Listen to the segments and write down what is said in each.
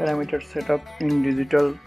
parameter setup in digital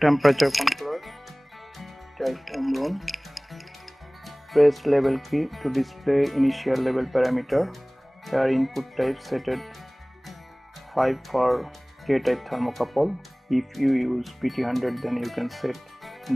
temperature controller. Type Omron press level key to display initial level parameter. Here input type set at 5 for K type thermocouple. If you use PT100 then you can set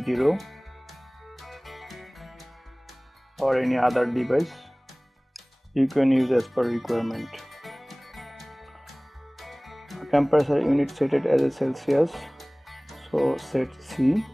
0 or any other device you can use as per requirement temperature unit set it as a Celsius. So set C.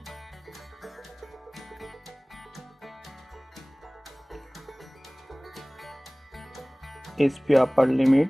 SP upper limit.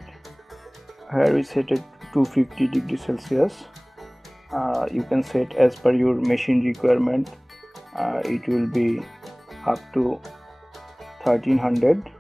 Here we set it 250 degree Celsius. Uh, you can set as per your machine requirement. Uh, it will be up to 1300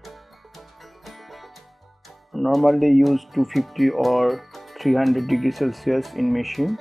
normally use 250 or 300 degrees celsius in machine.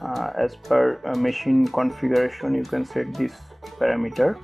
Uh, as per uh, machine configuration you can set this parameter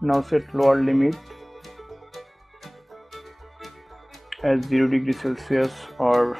now set lower limit as 0 degree celsius or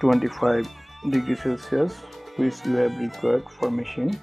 25 degree celsius which you have required for machine.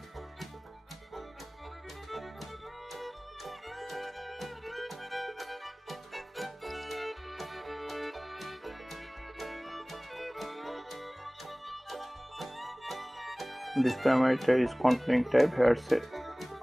This parameter is conflict type here set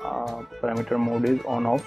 uh, parameter mode is on off.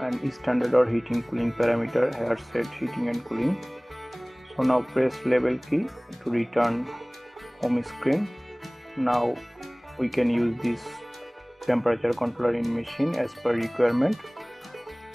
And standard or heating cooling parameter here set heating and cooling. So now press level key to return home screen. Now we can use this temperature controller in machine as per requirement.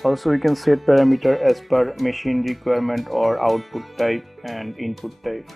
Also we can set parameter as per machine requirement or output type and input type